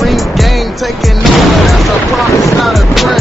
Ring gang taking over, that's a promise, not a threat.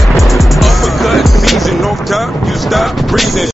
Uppercut season, no top, you stop breathing.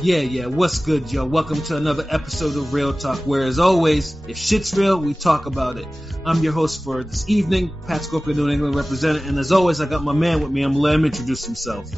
Yeah, yeah, what's good, yo? Welcome to another episode of Real Talk, where as always, if shit's real, we talk about it. I'm your host for this evening, Pat Scorpion, New England representative, and as always, I got my man with me. I'm gonna let him introduce himself.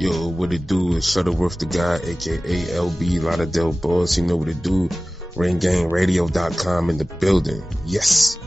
Yo, what it do is Shuttleworth the guy, aka LB Lauderdale Boss. You know what it do. RingGangRadio.com in the building. Yes.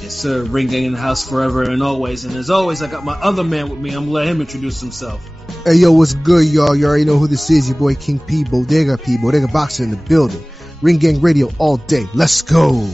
Yes, sir. Ring gang in the house forever and always. And as always, I got my other man with me. I'm gonna let him introduce himself. Hey yo, what's good, y'all? You already know who this is. Your boy King P, Bodega P, Bodega Boxer in the building. Ring Gang Radio all day. Let's go.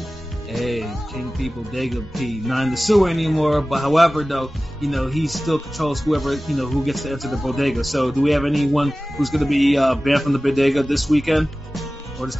Hey, King P, Bodega P. Not in the sewer anymore, but however, though, you know, he still controls whoever, you know, who gets to enter the bodega. So, do we have anyone who's going to be uh, banned from the bodega this weekend?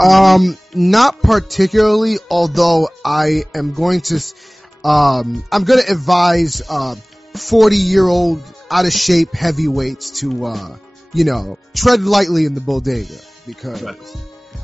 Um, not particularly, although I am going to, um, I'm going to advise, uh, 40 year old out of shape heavyweights to, uh, you know, tread lightly in the bodega because Right.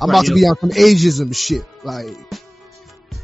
I'm Right, about to be know- on some ageism shit. Like,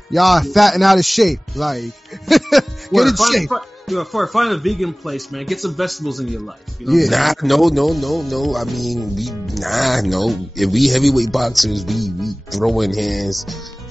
y'all fat and out of shape. Like, get Well, in find, shape. find- you know, for find a vegan place, man. Get some vegetables in your life. You know? Yeah. Nah, no, no, no, no. I mean, we, nah, no. If we heavyweight boxers, we, we throwing hands.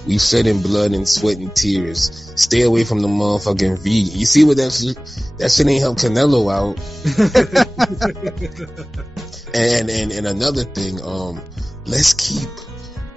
We shedding blood and sweat and tears. Stay away from the motherfucking vegan. You see what that shit, that shit ain't help Canelo out. And, and, and another thing, um, let's keep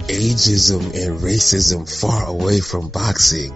ageism and racism far away from boxing.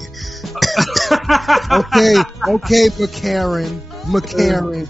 Okay, okay, McCarran, McCarran.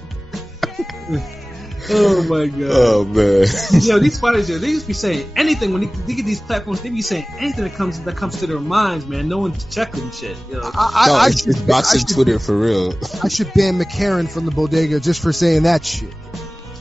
oh my god. Oh man. yo, these fighters, yo, they just be saying anything when they, they get these platforms. They be saying anything that comes that comes to their minds, man. No one to check them shit. Yo. I, I, No, I it's, should, it's boxing I should, Twitter for real. I should ban McCarran from the bodega just for saying that shit.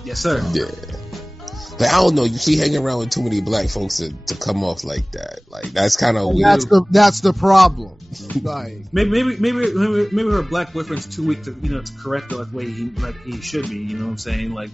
Yes, sir. Yeah. But I don't know. You see, hanging around with too many black folks to, to come off like that. Like that's kind of weird. that's the that's the problem. Like, Maybe, maybe, maybe, maybe, maybe her black boyfriend's too weak to, you know, to correct her like the way he, like he should be. You know what I'm saying? Like,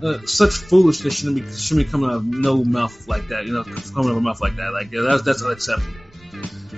uh, such foolishness shouldn't be, shouldn't be coming out of no mouth like that. You know, coming out of a mouth like that. Like, yeah, that's that's unacceptable.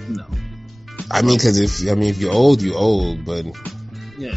No. I mean, because if I mean if you're old, you're old. But Yeah.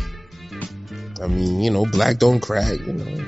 I mean, you know, black don't crack. You know,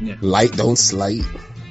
Yeah. light don't slight.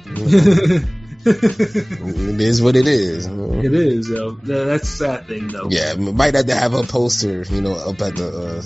It is what it is. It is. yo. That's a sad thing, though. Yeah, might have to have a poster, you know, up at the uh,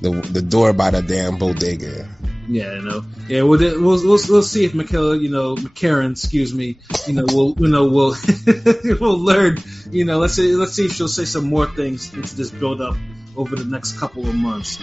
the the door by the damn bodega. Yeah, you know. Yeah, we'll we'll we'll, we'll see if McKellar, you know, McCarran, excuse me, you know, we'll you know we'll we'll learn, you know, let's see let's see if she'll say some more things into this build up over the next couple of months.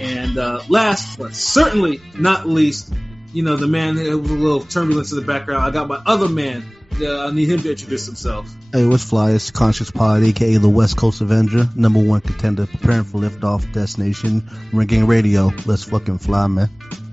And uh, last but certainly not least, you know, the man with a little turbulence in the background. I got my other man. Uh, I need him to introduce himself. Hey, what's fly? It's Conscious Pod, aka the West Coast Avenger, number one contender, preparing for liftoff destination, Ring Gang Radio. Let's fucking fly, man.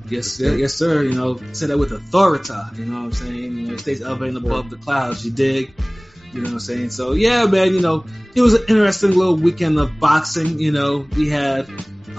Yes, yeah, yes, sir. You know, say that with authority. You know what I'm saying? You know, it stays elevating above the clouds. You dig? You know what I'm saying? So yeah, man. You know, it was an interesting little weekend of boxing. You know, we had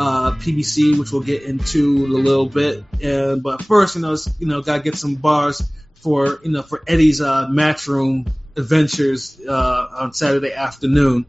uh, PBC, which we'll get into in a little bit. And but first, you know, you know, gotta get some bars for you know for Eddie's uh, matchroom adventures uh, on Saturday afternoon.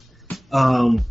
Um,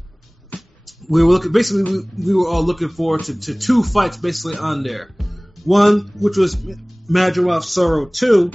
we were looking basically we, we were all looking forward to, to two fights basically on there. One which was Madrimov Soro two,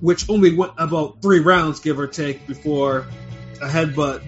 which only went about three rounds give or take before a headbutt,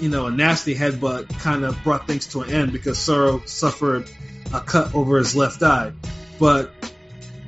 you know, a nasty headbutt kind of brought things to an end because Soro suffered a cut over his left eye. But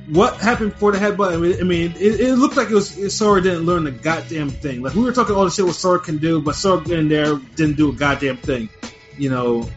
what happened before the headbutt? I mean, I mean it, it looked like it was Soro didn't learn a goddamn thing. Like we were talking all the shit what Soro can do, but Soro in there didn't do a goddamn thing. You know,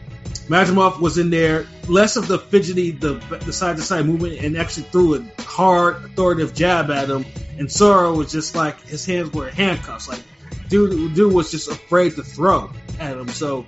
Madrimov was in there, less of the fidgety, the the side to side movement, and actually threw a hard, authoritative jab at him. And Soro was just like his hands were handcuffs. Like dude, dude was just afraid to throw at him. So,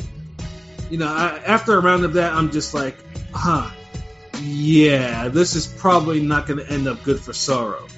you know, I, after a round of that, I'm just like, huh, yeah, this is probably not going to end up good for Soro.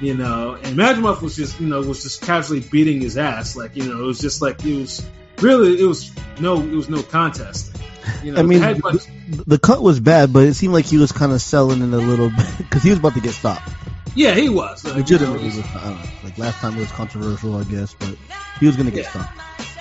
You know, and Madrimov was just, you know, was just casually beating his ass. Like, you know, it was just like it was really, it was no, it was no contest. You know, I mean, the cut was bad, but it seemed like he was kind of selling it a little bit because he was about to get stopped. Yeah, he was. Like, you know, Legitimately, was, I don't know. Like last time it was controversial, I guess, but he was gonna get Yeah. stopped.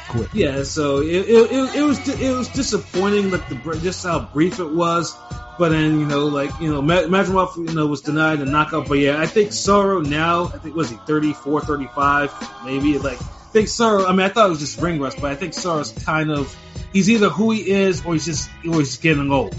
quit. Yeah, so it, it, it, it was it was disappointing, like the just how brief it was. But then you know, like you know, Ma- Madrimov you know was denied a knockout. But yeah, I think Soro now, I think was he 34, 35, maybe like. I think Soro. I mean, I thought it was just ring rust, but I think Soro's kind of he's either who he is or he's just or he's getting old.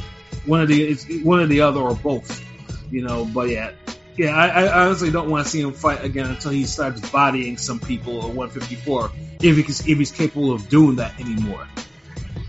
One of the it's one or the other or both. You know, but yeah, yeah. I, I honestly don't want to see him fight again until he starts bodying some people at 154 if he can, if he's capable of doing that anymore.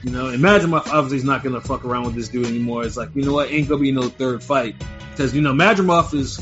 You know, imagine my obviously he's not gonna fuck around with this dude anymore. It's like you know what, ain't gonna be no third fight because you know Madrimov is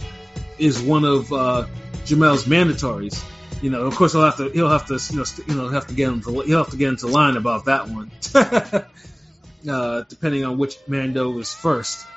is one of uh, Jermell's mandatories. You know, of course he'll have to he'll have to you know st- you know have to get into he'll have to get into line about that one, uh, depending on which Mando is first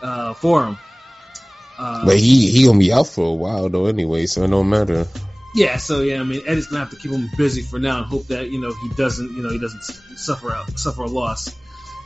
uh, for him. Uh, But he he gonna be out for a while though anyway, so it don't matter. Yeah, so yeah, I mean Eddie's gonna have to keep him busy for now and hope that you know he doesn't you know he doesn't suffer out suffer a loss,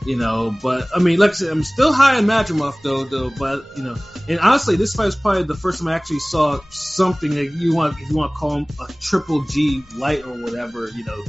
you know. But I mean, like I said, I'm still high on Madrimov though, though. But you know, and honestly, this fight was probably the first time I actually saw something that you want if you want to call him a triple G light or whatever, you know.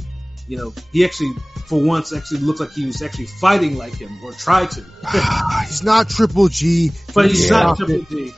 You know, he actually, for once, actually looked like he was actually fighting like him or tried to, He's not Triple G. but he's Yeah. not triple G.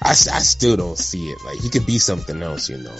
I, s- I still don't see it. Like he could be something else, you know.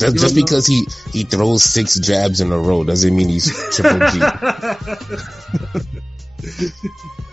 Just, just because he he throws six jabs in a row doesn't mean he's triple G.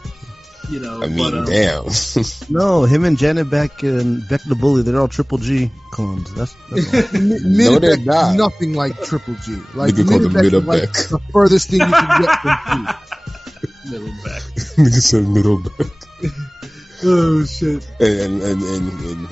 you know, I mean, but, uh, damn. No, him and Janet Beck and Beck the Bully, they're all Triple G clones. That's, that's all. No, they're not. nothing like Triple G. Like Nigga called him Minnebeck is like the furthest thing you can get from G. middle back. Nigga said middle back. Oh shit. And and and, and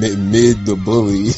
mid, mid the bully.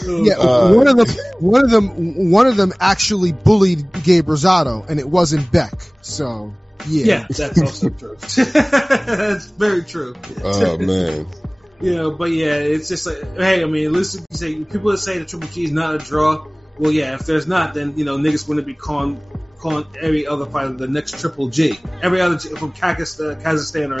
Yeah, Uh, one of them, one of them, one of them actually bullied Gabe Rosado, and it wasn't Beck. So yeah, Yeah, that's also true. that's very true. Oh man. You know, but yeah, it's just like, hey, I mean, listen, you say people that say the Triple G is not a draw. Well, yeah, if there's not, then you know niggas wouldn't be calling calling every other fighter the next Triple G, every other from Kazakhstan, Kazakhstan or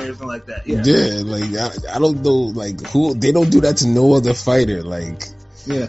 anything like that. Yeah, Yeah, like I, I don't know, like who they don't do that to no other fighter. Like, yeah,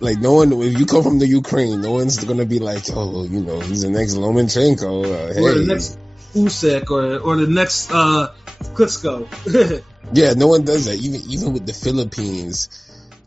like no one. If you come from the Ukraine, no one's gonna be like, oh, you know, he's the next Lomachenko. Uh, hey, or the next Usyk or or the next uh Klitschko. yeah, no one does that. Even even with the Philippines,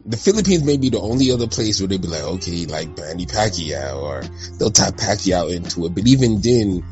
the Philippines may be the only other place where they'd be like, okay, like Manny Pacquiao, or they'll tie Pacquiao into it. But even then,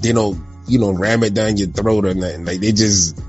they don't, you know, ram it down your throat or nothing. Like they just,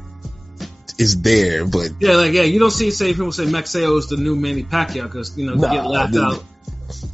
it's there. But yeah, like yeah, you don't see say people say Maxeo is the new Manny Pacquiao because you know Nah, they get laughed out.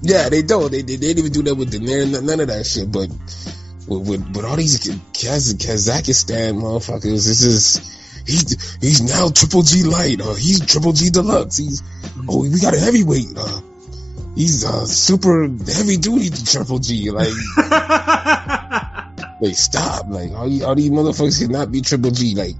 Yeah, they don't. They, they, they didn't even do that with Donaire, none, none of that shit. But with, with, with all these Kaz, Kazakhstan motherfuckers, this is he's he's now Triple G light. Uh, he's Triple G deluxe. He's oh we got a heavyweight. Uh, he's uh, super heavy duty Triple G. Like like stop. Like all, you, all these motherfuckers cannot be Triple G. Like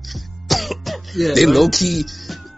yeah, they like- low key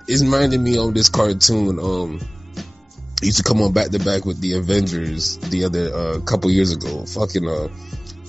is reminding me of this cartoon. Um, used to come on back to back with the Avengers the other uh, couple years ago. Fucking uh,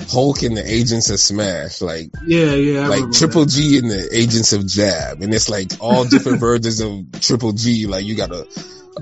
Hulk and the Agents of Smash, like yeah, yeah, I like Triple that. G and the Agents of Jab, and it's like all different versions of Triple G. Like you got a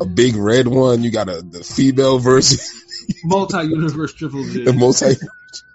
a big red one, you got a the female version, multi-universe Triple G. the multi.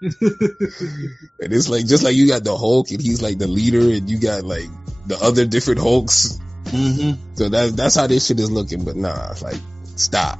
and it's like just like you got the Hulk, and he's like the leader, and you got like the other different Hulks. hmm So that's that's how this shit is looking. But nah, like stop.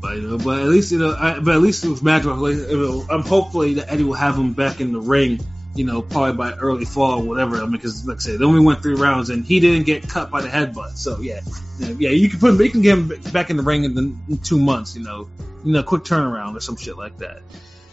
But, you know, but at least you know, I, but at least with Madrigal, like, you know, I'm hopefully that Eddie will have him back in the ring. You know, probably by early fall or whatever. I mean, because like I said, they only went three rounds and he didn't get cut by the headbutt. So yeah, yeah, yeah, you can put him, you can get him back in the ring in, the, in two months. You know, you know, quick turnaround or some shit like that.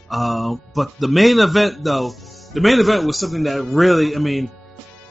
Uh, but the main event though, the main event was something that really, I mean,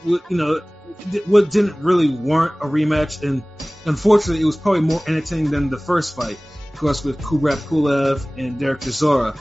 you know, what didn't really warrant a rematch, and unfortunately, it was probably more entertaining than the first fight, of course, with Kubrat Pulev and Derek Chisora.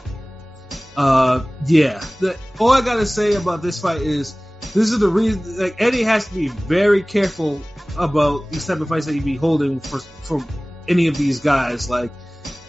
Uh, yeah, the, all I gotta say about this fight is this is the reason. Like Eddie has to be very careful about these type of fights that he be holding for for any of these guys. Like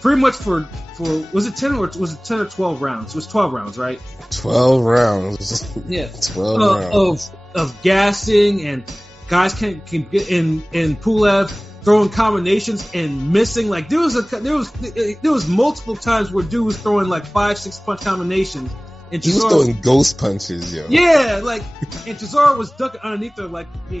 pretty much for for was it ten or was it ten or twelve rounds? It was twelve rounds, right? Twelve rounds. Yeah. Twelve uh, rounds. Of gassing and guys can can get in in Pulev throwing combinations and missing. Like there was a there was there was multiple times where dude was throwing like five six punch combinations. And He was throwing ghost punches, yo. yeah, like, and Chisora was ducking underneath her, like, yeah,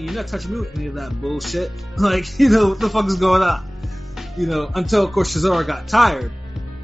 you're not touching me with any of that bullshit. Like, you know, what the fuck is going on? You know, until, of course, Chisora got tired.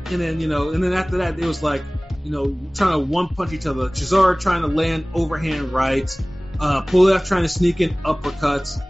And then, you know, and then after that, it was like, you know, trying to one punch each other. Chisora trying to land overhand rights, uh, Pulev trying to sneak in uppercuts.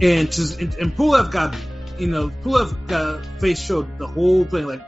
And, Chis- and, and Pulev got, you know, Pulev got face showed the whole thing. Like,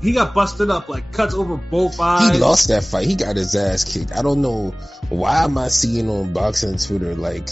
he got busted up, like, cuts over both eyes. He lost that fight. He got his ass kicked. I don't know why am I seeing on boxing Twitter like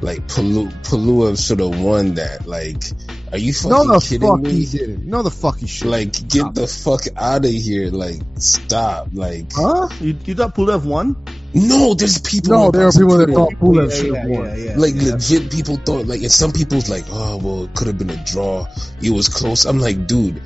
like Palu Palua should have won that. Like, are you fucking No, kidding fuck me? he didn't. No, the fuck he should. Like, get the fuck out of here. Like, stop. Like, Huh? You, you thought Pulev won? No, there's people. no, there are people that thought Pulev Yeah, should yeah, have won. yeah, yeah, like yeah. legit people thought like and some people's like oh well it could have been a draw it was close i'm like dude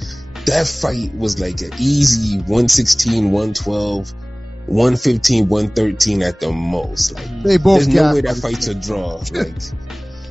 that fight was like an easy 116 112 115 113 at the most like They both there's no way that fight's a draw like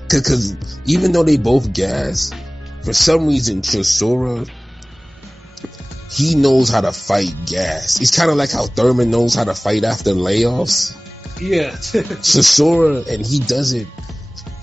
because even though they both gas for some reason Chisora he knows how to fight gas it's kind of like how Thurman knows how to fight after layoffs yeah. Chisora, and he does it.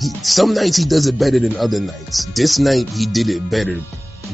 He, some nights he does it better than other nights. This night he did it better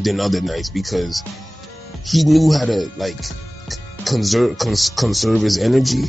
than other nights because he knew how to like conserve cons- conserve his energy.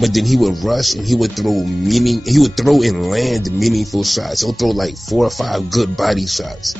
But then he would rush and he would throw meaning. He would throw and land meaningful shots. He'll throw like four or five good body shots,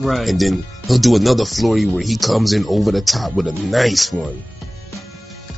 right. and then he'll do another flurry where he comes in over the top with a nice one.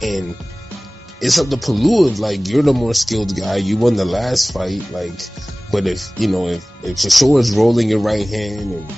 And it's up to Palua. Like you're the more skilled guy. You won the last fight. Like, but if you know if if Chisora's rolling your right hand and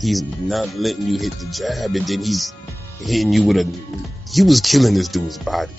he's not letting you hit the jab, and then he's hitting you with a, he was killing this dude's body.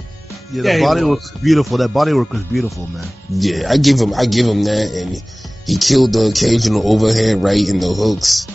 Yeah, Yeah, the he body was. was beautiful. That body work was beautiful, man. Yeah, I give him I give him that, and he killed the occasional overhead right in the hooks.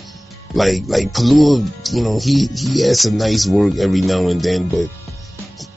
Like like Palua, you know, he he had some nice work every now and then, but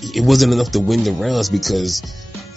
it wasn't enough to win the rounds because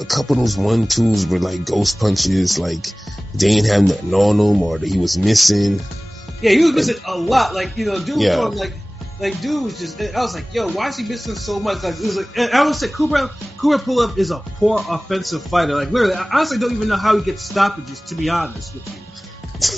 a couple of those one twos were like ghost punches, like they didn't have nothing on him or that he was missing. Yeah, he was missing a lot. Like you know, dude was Yeah. like like dude was just. I was like, yo, why is he missing so much? Like it was like I would say Cooper Cooper Pulev is a poor offensive fighter. Like literally, I honestly don't even know how he gets stoppages. To be honest with you,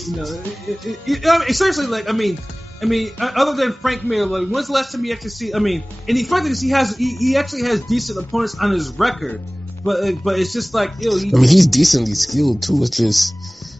you know, it, it, it, I mean, seriously, like I mean. I mean, other than Frank Mir, like, when's the last time you actually see? I mean, and the fact is, he has he, he actually has decent opponents on his record, but uh, but it's just like yo, he, I mean, he's decently skilled too. It's just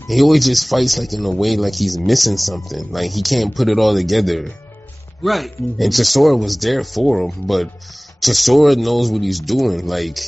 he always just fights like in a way like he's missing something, like he can't put it all together. right, And Chisora was there for him, but Chisora knows what he's doing. Like,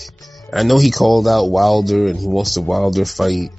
I know he called out Wilder and he wants the Wilder fight.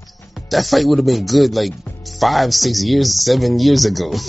That fight would have been good like five, six years, seven years ago.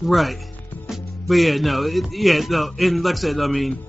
Right. But yeah, no, it, yeah, no, and like I said, I mean,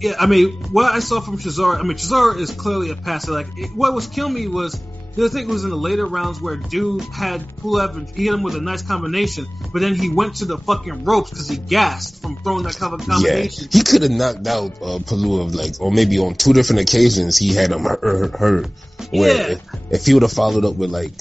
yeah, I mean, what I saw from Chisora, I mean, Chisora is clearly a passer. Like, it, what was killing me was, I think it was in the later rounds where dude had Pulev and he hit him with a nice combination, but then he went to the fucking ropes because he gassed from throwing that cover yeah, combination. he could have knocked out uh, Palua like, or maybe on two different occasions he had him hurt. hurt where Yeah. if, he would have followed up with like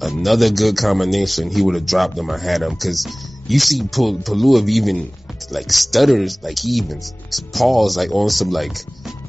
another good combination, he would have dropped him or had him. Because you see Palua even like stutters, like he even pause like on some like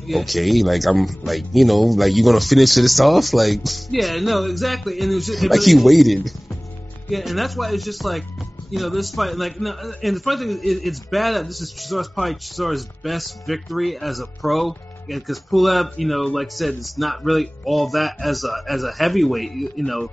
Yeah. okay, like I'm like you know like you gonna finish this off like Yeah, no, exactly. And it was just, like he waited. Yeah, and that's why it's just like, you know, this fight, like, no, and the funny thing is, it, it's bad that this is Chisora's probably Chisora's best victory as a pro, because Pulev, you know, like I said, it's not really all that as a as a heavyweight, you, you know,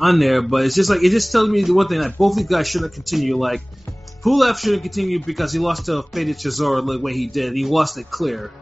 on there, but it's just like it just tells me the one thing that both these guys shouldn't continue. Like, Pulev shouldn't continue because he lost to a faded Chisora the way he did. He lost it clear,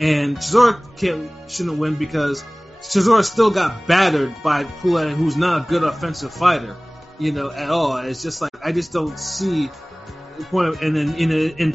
and Chisora can't shouldn't win because Chisora still got battered by Pulev, who's not a good offensive fighter you know, at all. It's just like I just don't see the point. Of, and then in a, in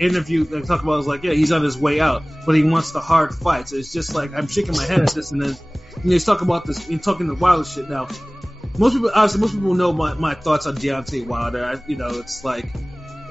interview, they talk about is like, yeah, he's on his way out, but he wants the hard fights. It's just like I'm shaking my head at this, and then you know, he's talking about this, and talking the Wilder shit. Now, most people, obviously, most people know my, my thoughts on Deontay Wilder. I, you know, it's like,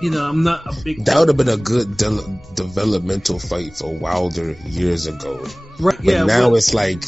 you know, I'm not a big That would have been a good de- developmental fight for Wilder years ago. right, But yeah, now well- it's like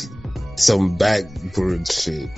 some backward shit.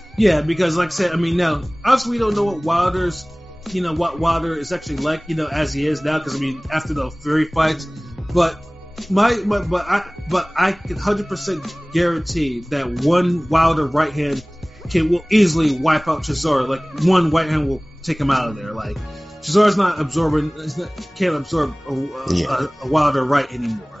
Yeah, because like I said, I mean, now obviously we don't know what Wilder's you know what Wilder is actually like, you know, as he is now. Because I mean, after the Fury fights, but my, my but I but I can hundred percent guarantee that one Wilder right hand can will easily wipe out Chisora. Like one right hand will take him out of there. Like Chisora's not absorbing, not, can't absorb a, a, Yeah. a, a Wilder right anymore.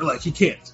Like he can't.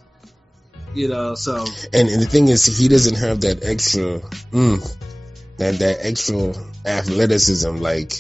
You know, so And, and the thing is, he doesn't have that extra, mm, that that extra athleticism, like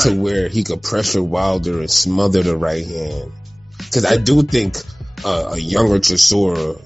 to where he could pressure Wilder and smother the right hand. Because I do think uh, a younger Chisora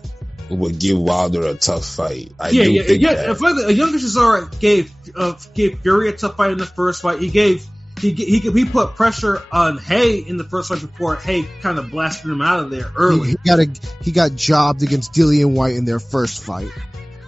would give Wilder a tough fight. I yeah, do yeah, think yeah. that. If a younger Chisora gave uh, gave Fury a tough fight in the first fight, he gave he he he put pressure on Haye in the first fight before Haye kind of blasted him out of there He, early. he got a he got jobbed against Dillian Whyte in their first fight.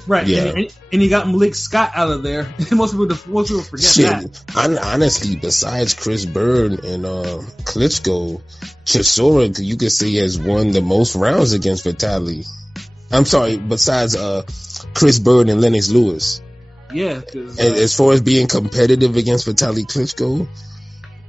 Right, Yeah. and, and, and he got Malik Scott out of there. most people, most people forget that. Shit, hon- honestly, besides Chris Byrd and uh, Klitschko, Chisora, you could say has won the most rounds against Vitali. I'm sorry, besides uh, Chris Byrd and Lennox Lewis. Yeah, And as far as being competitive against Vitali Klitschko,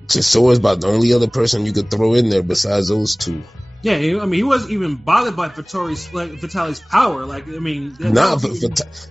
Chisora is about the only other person you could throw in there besides those two. yeah. I mean, he wasn't even bothered by Vitali's like Vitali's power. Like, I mean, Nah, but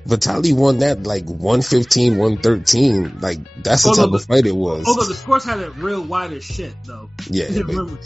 Vitali won that like 115, 113. Like, that's the Although type of fight it was. although the scores had it real wide as shit though. yeah, but,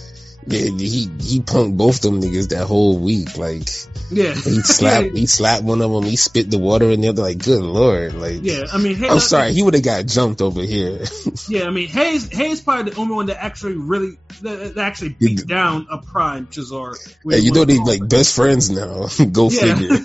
yeah, he, he punked both them niggas that whole week. Like, yeah, He slapped, he slapped one of them. He spit the water in the They're like, good lord, like. yeah. I mean, Hay- I'm sorry, he would have got jumped over here. Yeah, I mean Hayes Hayes probably the only one that actually really that, that actually beat down a prime Chisora. Hey, you know they like best friends now. Go figure.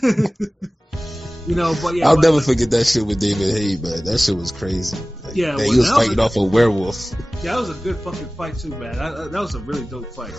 You know, but yeah, I'll but- never forget that shit with David Haye, man. That shit was crazy. Like, Yeah, that well, he was was fighting a- off a werewolf. Yeah, that was a good fucking fight too, man. That, was a really dope fight.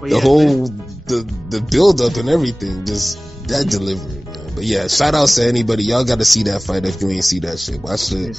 But The yeah, whole the the build up and everything, just that delivery, Man. But yeah, shout outs to anybody. Y'all got to see that fight if you ain't see that shit. Watch the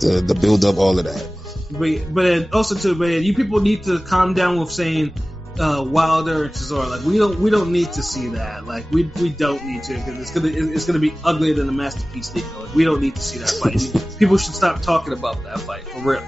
the, the build up, all of that. But, but also too, man, you people need to calm down with saying uh, Wilder and Chisora. Like we don't we don't need to see that. Like we we don't need to because it's gonna it's gonna be uglier than the masterpiece deal. Like we don't need to see that fight. people should stop talking about that fight for real.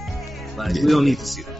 Like we don't need to see that.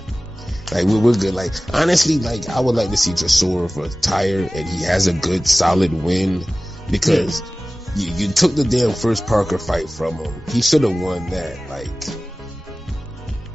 Like we're, we're good. Like honestly, like I would like to see Chisora retire and he has a good solid win because you, you took the damn first Parker fight from him. He should have won that. Like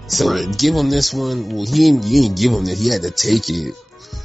so Right. give him this one. Well, he ain't you ain't give him that. He had to take it.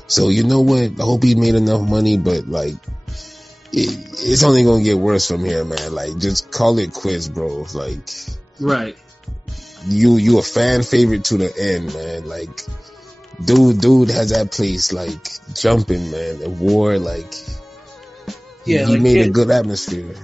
So you know what? I hope he made enough money, but like. It, it's only gonna get worse from here, man. Like, just call it quits, bro. Like, Right. you you a fan favorite to the end, man. Like, dude, dude has that place like jumping, man. The war, like, Yeah, he like, made yeah. a good atmosphere.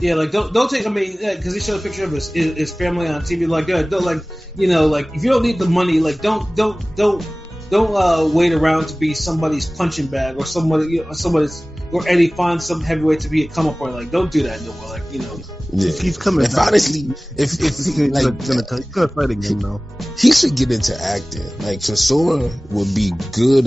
Yeah, like don't don't take. I mean, because he showed a picture of his, his his family on TV. Like, uh, don't like you know, like if you don't need the money, like don't don't don't don't uh, wait around to be somebody's punching bag or somebody you know, somebody's or Eddie finds some heavyweight to be a come up point. Like, don't do that no more. Like, you know, Yeah, He's coming If back. honestly, if if He's he, gonna, like gonna, he's gonna fight again though. he should get into acting. Like Chisora would be good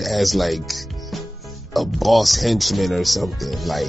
as like a boss henchman or something. Like,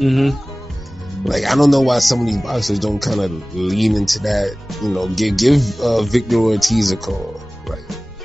mm-hmm. like I don't know why some of these boxers don't kind of lean into that. You know, give give uh, Victor Ortiz a call. Like.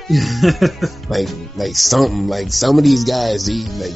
like like something like some of these guys he like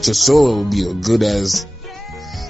Chisora would be a good as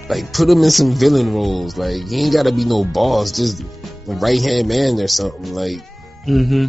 like put him in some villain roles like he ain't gotta be no boss just right hand man or something like mm-hmm.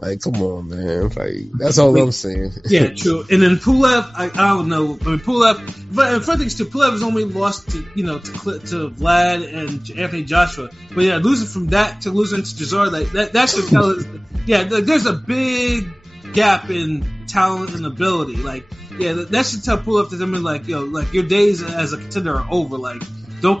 Like come on man like that's all I'm saying Yeah, true. And then Pulev, I, I don't know. I mean, Pulev, but and funny thing is too, Pulev has only lost to you know to to Vlad and Anthony Joshua. But yeah, losing from that to losing to Chisora, like that, that should tell us. Yeah, there's a big gap in talent and ability. Like, yeah, that, that should tell Pulev to them like, yo, like your days as a contender are over. Like, don't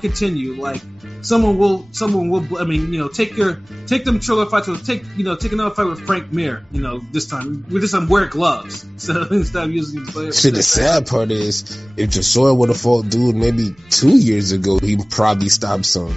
continue. Like, someone will, someone will. I mean, you know, take your, take them trailer fights. Or take, you know, take another fight with Frank Mir. You know, this time with this time wear gloves. So instead of using. shit the sad part is if Chisora would have fought dude maybe two years ago he probably stopped some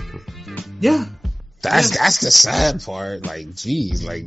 Yeah. that's Yeah. that's the sad part like geez like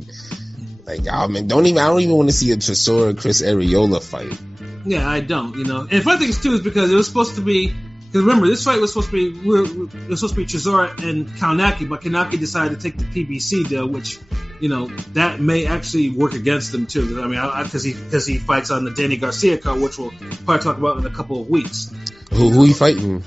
like oh man don't even I don't even want to see a Chisora Chris Arreola fight Yeah, I don't. You know, and the funny thing is too is because it was supposed to be. Because remember, this fight was supposed to be we were, it was supposed to be Chisora and Kownacki, but Kownacki decided to take the PBC deal, which you know, that may actually work against him too. I mean, because he because he fights on the Danny Garcia card, which we'll probably talk about in a couple of weeks. Who who he fighting?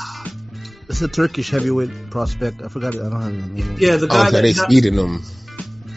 It's a Turkish heavyweight prospect. I forgot it. I don't have the name. Yeah, the guy Oh, okay, they that feeding him.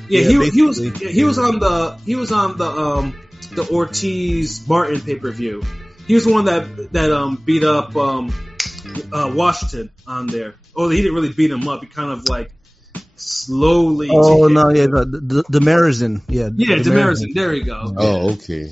yeah, Yeah, he, he was yeah, he was on the he was on the um the Ortiz Martin pay per view. He was the one that that um beat up um uh, Washington on there. Oh, he didn't really beat him up. He kind of like slowly. Oh no, yeah, the the, the Marizin, yeah, Yeah, the Demirezen. There you go. Oh, okay.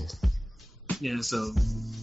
Yeah, so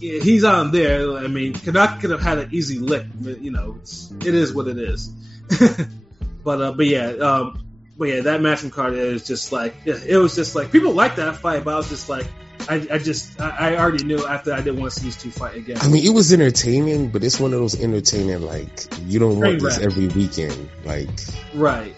yeah, he's on there. I mean, Canuck could have had an easy lick, but you know, it's, it is what it is. but uh, but yeah, um, but yeah, that matching card is just like yeah, it was just like people like that fight, but I was just like, I, I just I, I already knew after I didn't want to see these two fight again. I mean, it was entertaining, but it's one of those entertaining like you don't Train want this every weekend. Like, right?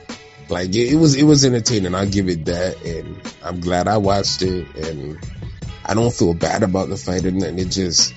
like it, it was it was entertaining. I'll give it that, and I'm glad I watched it, and I don't feel bad about the fight or nothing. It just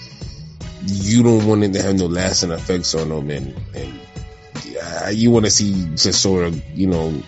you don't want it to have no lasting effects on them, and and uh, you want to see just sort of you know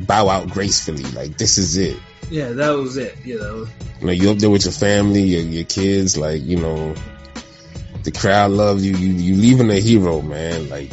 bow out gracefully. Like this is it. Yeah, that was it. You know, You know, you up there with your family, your, your kids, like, you know, the crowd loves you. You, you leaving a hero, man. Like,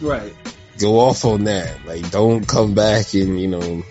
right? go off on that. Like, don't come back and, you know,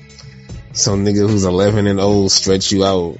some nigga who's 11 and old stretch you out.